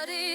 what it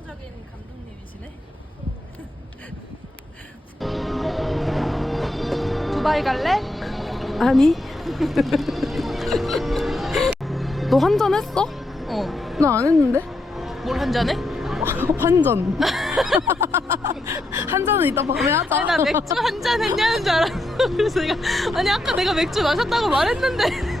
잔. 한 잔은 이따 밤에 하자. 아니 나 맥주 한 잔 했냐는 줄 알았어. 그래서 내가 아니 아까 내가 맥주 마셨다고 말했는데.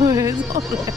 왜 저래?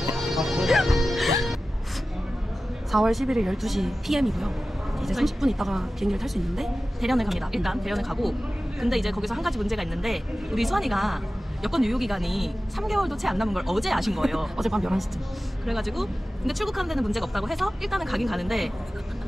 4월 11일 12시 PM이고요. 이제 30분 있다가 비행기를 탈 수 있는데 대련을 갑니다. 일단 대련을 가고 근데 이제 거기서 한 가지 문제가 있는데 우리 수환이가 여권 유효 기간이 3개월도 채 안 남은 걸 어제 아신 거예요. 어젯밤 11시쯤. 그래가지고 근데 출국하는 데는 문제가 없다고 해서 일단은 가긴 가는데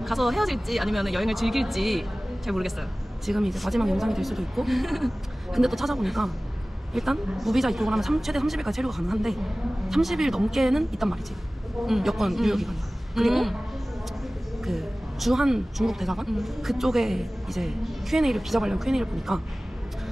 가서 헤어질지 아니면 여행을 즐길지 잘 모르겠어요. 지금이 이제 마지막 영상이 될 수도 있고. 근데 또 찾아보니까 일단 무비자 입국을 하면 삼- 최대 30일까지 체류가 가능한데 30일 넘게는 있단 말이지. 음. 여권 음. 유효 기간이. 그리고 음. 그 주한 중국 대사관 음. 그쪽에 이제 Q&A를 비자 관련 Q&A를 보니까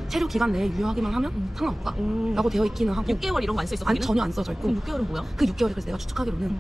체류 기간 내에 유효하기만 하면 음. 상관없다라고 되어 있기는 하고 6개월 이런 거 안 써 있어? 아니 거기는? 전혀 안 써져 있고 그럼 6개월은 뭐야? 그 6개월이 그래서 내가 추측하기로는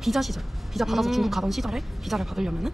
비자 시절 비자 받아서 음. 중국 가던 시절에 비자를 받으려면은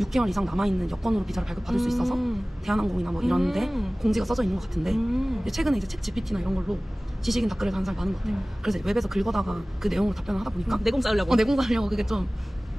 6개월 이상 남아있는 여권으로 비자를 발급받을 수 있어서 음. 대한항공이나 뭐 이런 데 음. 공지가 써져 있는 것 같은데 음. 최근에 이제 챗 GPT나 이런 걸로 지식인 댓글을 다는 사람이 많은 것 같아요 음. 그래서 웹에서 긁어다가 그 내용을 답변을 하다 보니까 내공 쌓으려고. 어, 내공하려고 그게 좀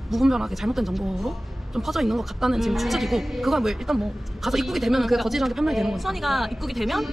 무분별하게 잘못된 정보로 좀 퍼져 있는 것 같다는 지금 음. 추측이고 그건 뭐 일단 뭐 가서 입국이 되면 그 거짓이라는 게 판명이 되는 거니까 수환이가 입국이 되면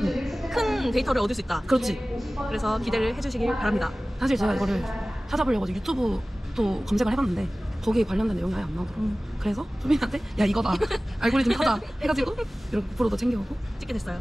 큰 데이터를 얻을 수 있다. 그렇지 그래서 기대를 해주시길 바랍니다. 사실 제가 이거를 찾아보려고 이제 유튜브도 검색을 해봤는데 거기에 관련된 내용이 아예 안 나오더라고요 음. 그래서 수빈한테 야 이거다 알고리즘 타자 해가지고 이렇게 프로도 챙겨오고 찍게 됐어요.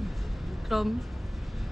그럼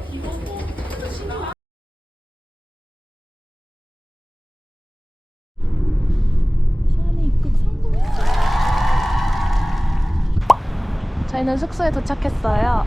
저희는 숙소에 도착했어요.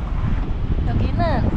여기는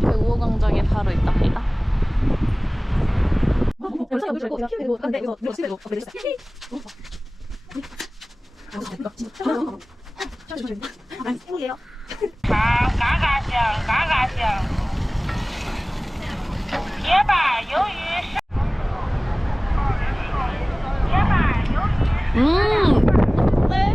그 우호광장에 바로 있답니다.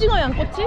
오징어 양꼬치?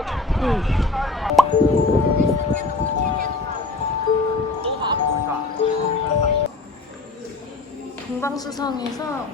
동방수성에서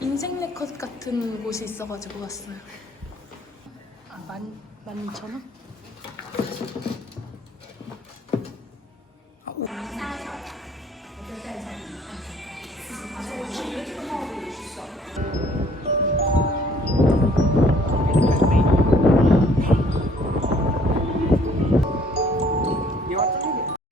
인생 네컷 같은 곳이 있어가지고 왔어요. 아, 만, 만 이천 원?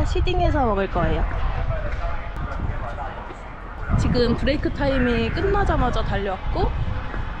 식사는 시딩에서 먹을 거예요. 지금 브레이크 타임이 끝나자마자 달려왔고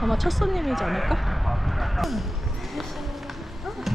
아마 첫 손님이지 않을까?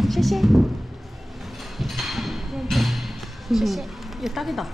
시시. 시시. 얘 딱이다.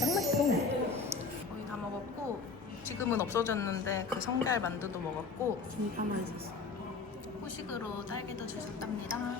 딱 맛있어. 거의 다 먹었고 지금은 없어졌는데 그 성게알 만두도 먹었고 김이 하나 있었어 후식으로 딸기도 주셨답니다.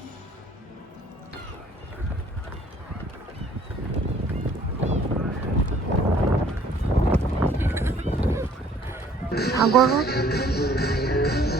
악어로?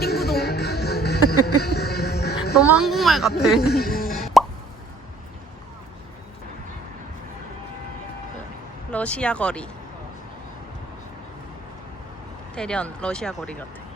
띵구동 너무 한국말 같아 러시아 거리. 대련 러시아 거리 같아.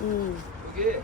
이게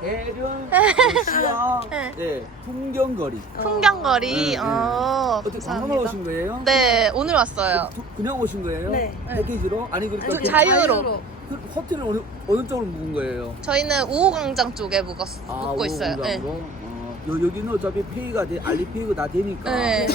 대련 러시아 네, 풍경거리. 풍경거리. 네, 네. 어, 어떻게 방문하 오신 거예요? 네, 오늘 왔어요. 두- 그냥 오신 거예요? 네. 패키지로? 아니 그러니까 그- 자유로. 그 호텔은 어느, 어느 쪽으로 묵은 거예요? 저희는 우호광장 쪽에 묵었, 묵고 있어요. 네. 어, 여, 여기는 어차피 페이가 돼, 알리 페이가 다 되니까 네.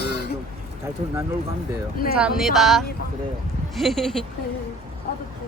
잘좀 나누고 가면 돼요. 감사합니다. 그래요. 명동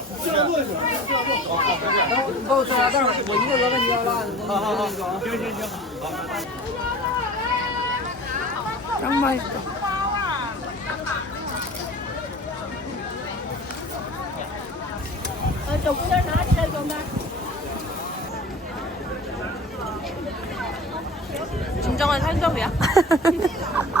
산적이야.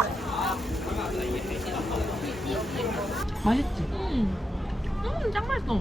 맛있지? 음, 짱 맛있어.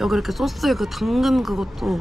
여기 이렇게 소스에 그 당근 그것도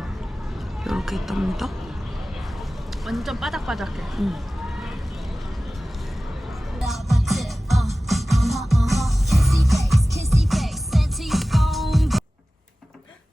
이렇게 있답니다. 완전 바삭바삭해.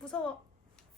무서워.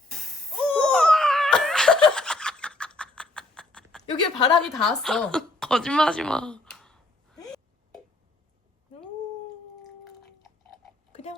여기에 바람이 닿았어. 거짓말하지 마.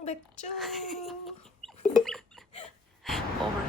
맥주. 먹을.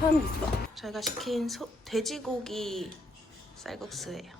사람 있어. 저희가 시킨 소, 돼지고기 쌀국수예요.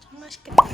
참 맛있겠다.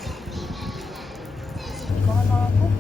이거 하나 하고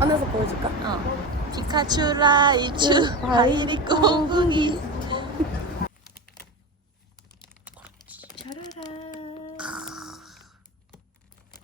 안에서 보여줄까? 어. 피 카츄 라 이츄 바이리 꽁붕이.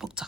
먹자.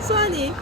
수환이.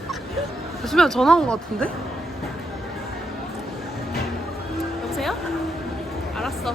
수면 전화 온 것 같은데? 알았어.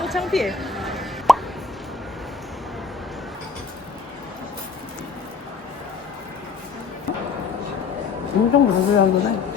어, 창피해. 엄청 부르르하긴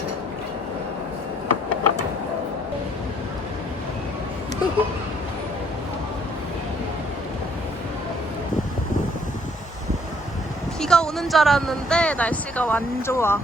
비가 오는 줄 알았는데 날씨가 완 좋아.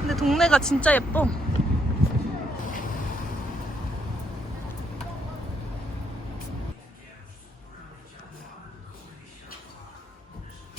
근데 동네가 진짜 예뻐.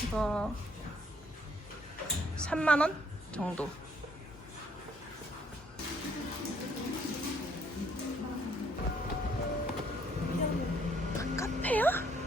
이거 3만 원 정도. 카페야?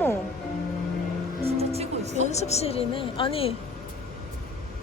어, 어머. 진짜 찍고 있어? 연습실이네. 아니.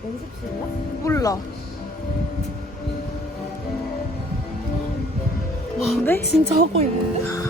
연습실이야? 몰라. 뭔데? 진짜 하고 있는데?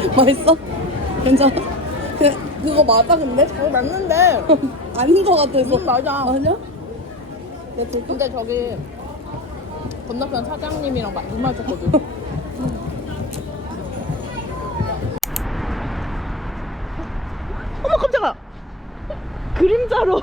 맛있어? 괜찮아? 그, 그거 맞아 근데? 어, 맞는데. 아닌 것 같아서 음, 맞아. 아니야? 근데 저기 건너편 사장님이랑 막눈 마주쳤거든. 어머 깜짝아. 그림자로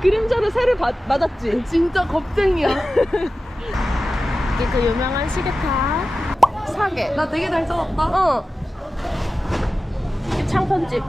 그림자로 새를 받, 맞았지. 진짜 겁쟁이야 이게 그 유명한 시계탑 사계. 나 되게 잘 찾았다 어. 이게 창편집.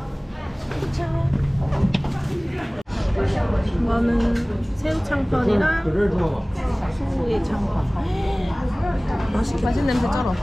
이거는 새우 창펀이랑 소고기 창펀. 맛있겠다. 맛있는 냄새 쩔어.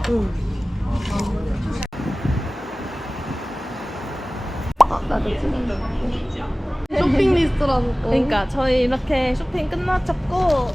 쇼핑 리스트라서 또. 그러니까 저희 이렇게 쇼핑 끝마쳤고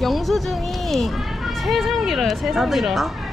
영수증이 세상 길어요. 세상 나도 길어. 있다.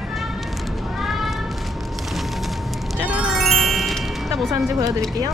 일단 뭐 샀는지 보여드릴게요.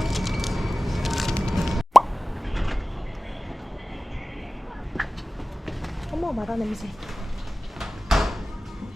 어머 마라 냄새.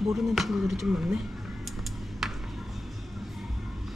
모르는 친구들이 좀 많네.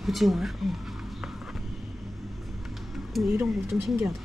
오징어야? 응. 이런 거 좀 신기하다.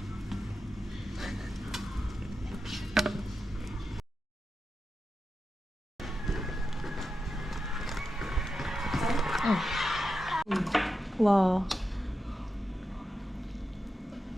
와.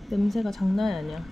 냄새가 장난이 아니야.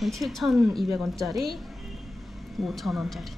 7,200원짜리? 5,000원짜리.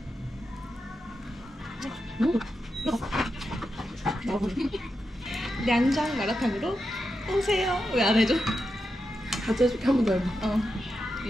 양장 마라탕으로? 오세요. 왜 안 해줘? 같이 해줄게. 한 번 더 해봐. 어.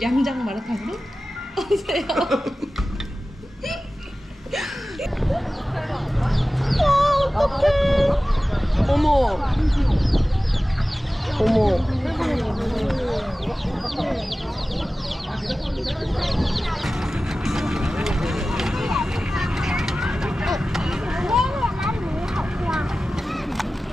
양장 마라탕으로? 오세요. 어머. 어머.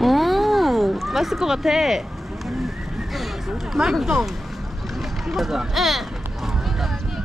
음, 맛있을 것 같아. 맛있어. 응.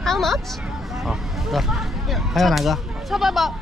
How much? 어, 하여 나가. 쳐봐봐.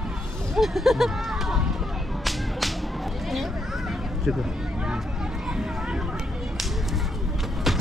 지금.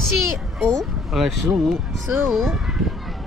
十五呃，十五。十五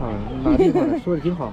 啊，哪地方的？说的挺好。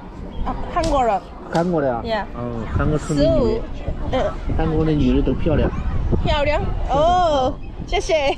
한국어 韩国的呀？ Yeah 哦，韩国出名十五女，韩国的女人都漂亮。漂亮哦谢谢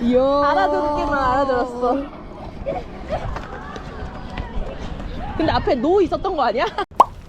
알아듣기만 알아들었어 근데 앞에 노 있었던 거 아니야?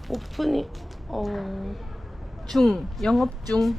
오프닝. 어. 중 영업 중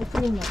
오프닝 나가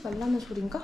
타지 말라는 소린가?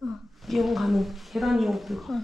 어, 이용 가능. 계단 이용 불가.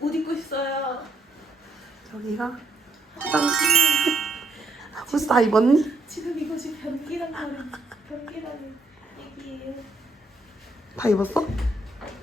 옷 입고 있어요 저기가 짠. 벌써 다 입었니? 지금 이것이 변기란 말이야 변기라는 얘기예요 다 입었어?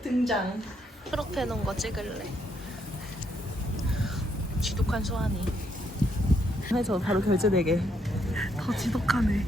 등장 초록 해놓은 거 찍을래 지독한 소환이 해서 바로 결제되게 더 지독하네.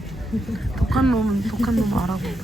독한 놈은 독한 놈 알아본다.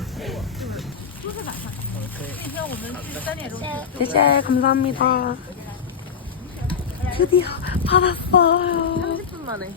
네, 감사합니다. 드디어 받았어요. 30분 만에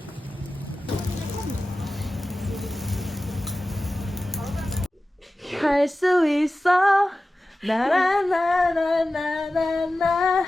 할 수 있어. 나나나나나나나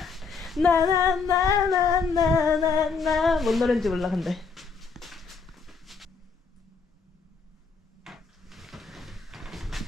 나나나나나나나. 뭔 노래인지 몰라 근데.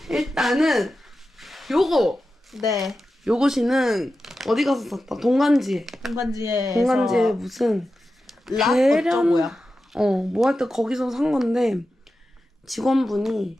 일단은 요거. 네. 요것이는 어디 가서 샀다? 동간지에. 공간지에 동간지에 무슨 락 어쩌고야. 어 뭐 할 때 거기서 산 건데 직원분이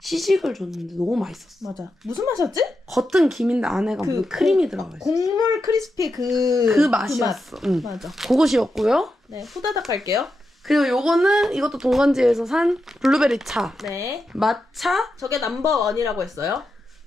시식을 줬는데 너무 맛있었어. 맞아 무슨 맛이었지? 겉은 김인데 안에가 그 크림이 들어가 있어. 곡물 크리스피 그 그 맛이었어. 응. 맛. 맞아 그것이었고요. 네 후다닥 할게요 그리고 요거는 이것도 동간지에서 산 블루베리 차. 네 맛차 저게 넘버원이라고 했어요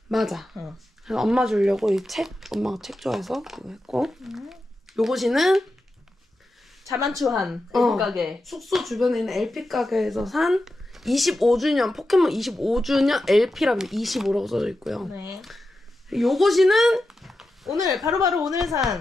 맞아. 어. 그래서 엄마 주려고 이 책 엄마가 책 좋아해서 이거 했고 요것이는 자만추한 어. 가게 숙소 주변에 있는 LP 가게에서 산 25주년 포켓몬 25주년 LP라면 25라고 써져 있고요. 네 요것이는 오늘 바로바로 오늘 산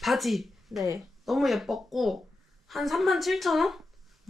바지 네. 너무 예뻤고 한 37,000원?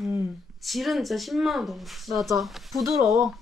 음. 질은 진짜 10만 원 넘었어. 맞아. 부드러워.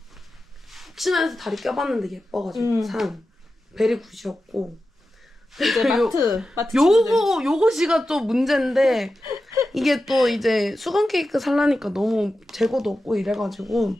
혹시나 해서 다리 껴봤는데 예뻐가지고 음. 산 베리 굿이었고 이제 마트. 마트. 요거 요것이가 좀 문제인데 이게 또 이제 수건 케이크 살라니까 너무 재고도 없고 이래가지고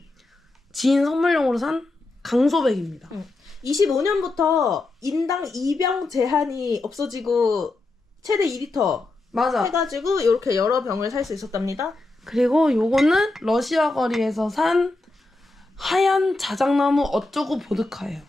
지인 선물용으로 산 강소백입니다. 25년부터 인당 2병 제한이 없어지고 최대 2리터 맞아. 해가지고 이렇게 여러 병을 살 수 있었답니다. 그리고 요거는 러시아 거리에서 산 하얀 자작나무 어쩌고 보드카예요.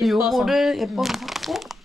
요거를 예뻐서 샀고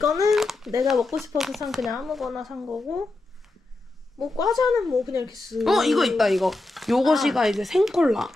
이거는 내가 먹고 싶어서 산 그냥 아무거나 산 거고 뭐 과자는 뭐 그냥 이렇게 쓱어 이거 있다 이거. 요것이가 이제 생콜라.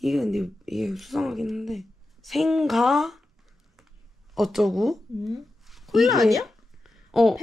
이게 근데 이게 수상하긴 한데. 생가 어쩌고? 음. 콜라 이게- 아니야? 어.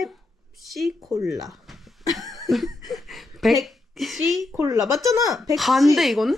시 콜라. 백 백시 콜라. 맞잖아! 백시. 가인데 이거는?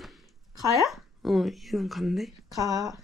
가야? 어 얘는 간데? 가.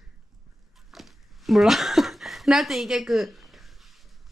몰라 근데 하여튼 이게 그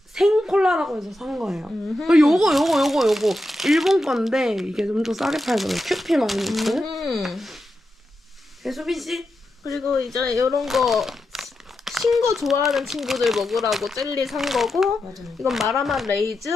생콜라라고 해서 산 거예요. 음흠. 어, 요거 요거 요거 요거 일본 건데 이게 좀 더 싸게 팔더라고요. 큐피 마이너스 음. 배수빈 씨? 그리고 이제 이런 거 신 거 좋아하는 친구들 먹으라고 젤리 산 거고 맞아 이건 마라맛 레이즈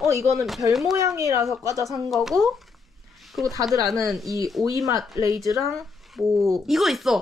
어 이거는 별 모양이라서 과자 산 거고 그리고 다들 아는 이 오이맛 레이즈랑 뭐 이거 있어.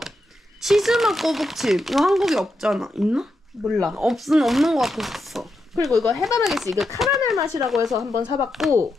치즈맛 꼬북칩 이거 한국에 없잖아. 있나? 몰라 없은 없는 거 같았어 그리고 이거 해바라기씨 이거 카라멜 맛이라고 해서 한번 사봤고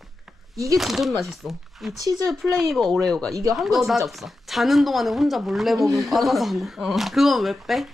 이게 지존 맛있어 이 치즈 플레이버 오레오가 이게 한국에 어, 진짜 나- 없어 자는 동안에 혼자 몰래 먹은 과자잖아. 어. 그건 왜 빼?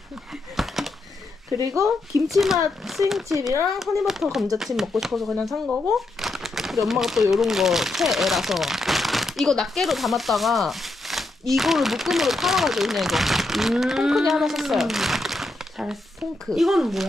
그리고 김치맛 스윙칩이랑 허니버터 감자칩 먹고 싶어서 그냥 산 거고 근데 엄마가 또 이런 거 최애라서 이거 낱개로 담았다가 이거를 묶음으로 팔아가지고 그냥 이거 통크게 하나 샀어요. 잘했어. 콩크 이거는 뭐야?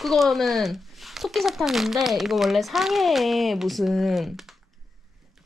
그거는 토끼 사탕인데 이거 원래 상해에 무슨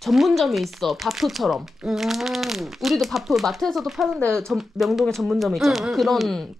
전문점이 있어 바프처럼 음. 우리도 바프 마트에서도 파는데 전- 명동에 전문점이 있잖아 응, 응, 그런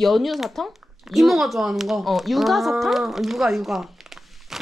연유 사탕? 이모가 좋아하는 거. 어, 육아 사탕? 아, 육아, 육아.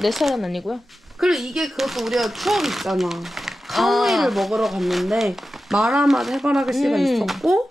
내 스타일은 아니고요 그리고 이게 그것도 우리가 추억 있잖아. 카우이를 먹으러 갔는데 마라맛 해바라기 씨가 음. 있었고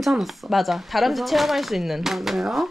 괜찮았어. 맞아 다람쥐 그래서- 체험할 수 있는 맞아요.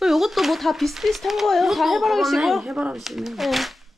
이것도 뭐 다 비슷비슷한 거예요 다 해바라기 씨고요 해바라기 씨네. 네.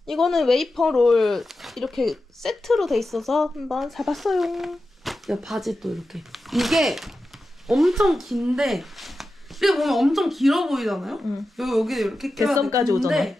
이거는 웨이퍼 롤 이렇게 세트로 돼 있어서 한번 사봤어요 야 바지 또 이렇게. 이게 엄청 긴데 이게 보면 엄청 길어 보이잖아요. 응. 여기 여기 이렇게 껴야 뱃섬까지 돼. 근데 오잖아.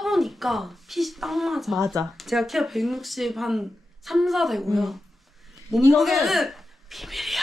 껴보니까 핏이 딱 맞아. 맞아 제가 키가 160 한 3, 4 되고요. 응. 몸무게는 이거는- 비밀이야.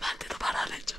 엄마한테도 말 안 해줘.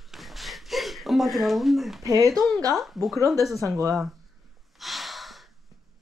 엄마한테 말 혼나요. 배도인가? 뭐 그런 데서 산 거야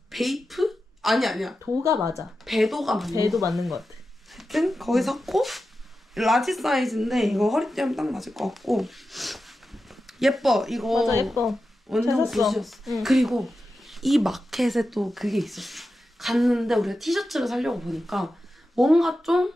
베이프? 아니 아니야. 도가 맞아 배도가 맞나? 배도 맞는 것 같아 하여튼 거기 샀고 라지 사이즈인데 이거 허리띠 하면 딱 맞을 것 같고 예뻐 이거 맞아 예뻐 완전 잘 샀어. 굿이었어. 응. 그리고 이 마켓에 또 그게 있었어. 갔는데 우리가 티셔츠를 사려고 보니까 뭔가 좀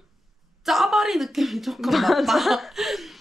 짜바리 느낌이 조금 났다.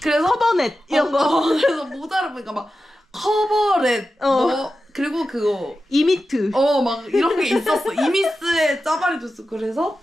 그래서 커버넷 이런 거 어, 그래서 모자를 보니까 막 커버렛 어. 뭐 그리고 그거 이미트 어 막 이런 게 있었어. 이미스의 짜바리 주스 그래서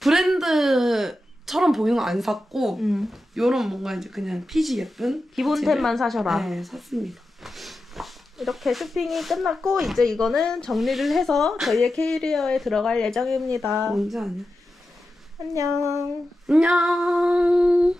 브랜드처럼 보이는 거 안 샀고 음. 요런 뭔가 이제 그냥 핏이 예쁜 기본템만 사셔라 네 샀습니다. 이렇게 쇼핑이 끝났고 이제 이거는 정리를 해서 저희의 캐리어에 들어갈 예정입니다 언제 아니야? 안녕 안녕.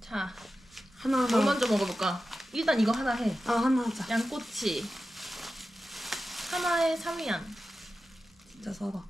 자 하나 뭘 하나. 먼저 먹어볼까? 일단 이거 하나 해 아 하나 하자. 양꼬치 하나에 3위안 진짜 싸다.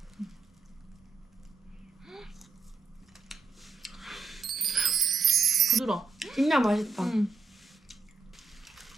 부드러 진짜 맛있다. 음.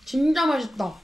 진짜 맛있다.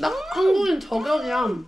딱 한국인 저격이랑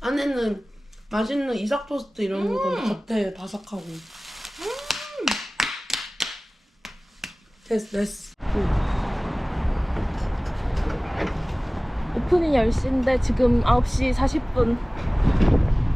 안에는 맛있는 이삭 토스트 이런 건 겉에 바삭하고. 됐어 됐어. 오픈이 10시인데 지금 9시 40분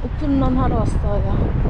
오픈런 하러 왔어요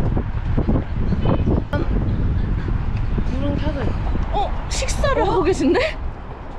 불은 켜져 있다. 어? 식사를 하고 계신데?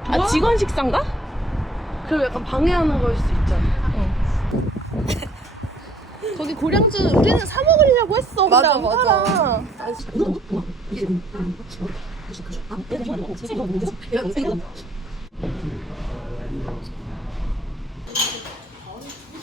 아 뭐야? 직원 식사인가? 그럼 약간 방해하는 거일 수 있잖아. 거기 고량주 우리는 사 먹으려고 했어 근데 맞아, 안 맞아. 팔아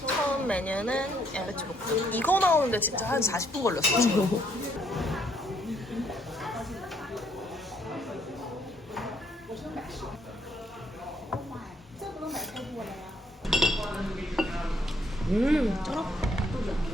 처음 메뉴는 양배추 볶음. 이거 나오는데 진짜 한 40분 걸렸어. 지금. 음,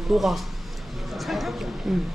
녹아. 설탕? 응.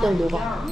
또 녹아.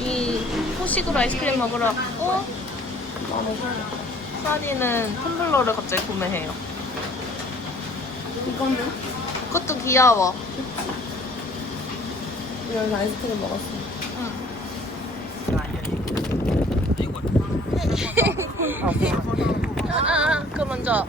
이 후식으로 아이스크림 먹으러 왔고 너무 수 짜리는 텀블러를 갑자기 구매해요. 이거는? 그것도 귀여워. 여기 아이스크림 먹었어. 아, 응. 아, 그 먼저.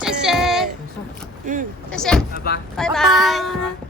짜샤. 응. 짜샤. 바이바이. 바이바이.